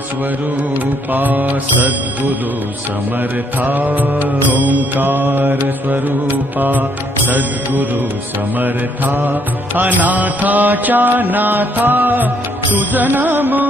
स्वरूपा सद्गुरु समर्था। ओंकार स्वरूपा सद्गुरु समर्था। अनाथाच्या नाथा तुझ नमो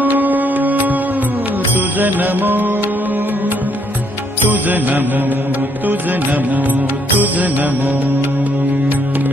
तुझ नमो तुझ नमो नमो नमो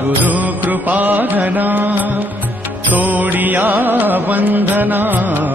गुरु कृपाधना तोडिया वंदना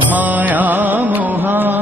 माया मोहा।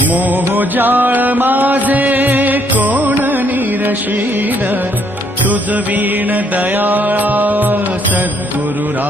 मोह जाळ माझे कोण निरशील? तुझ वीण दयाळा सद्गुरुराया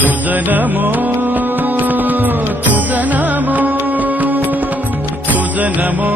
तुझ नमो तुझ नमो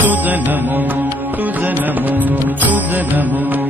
तुझ नमो तुझ नमो तुझ नमो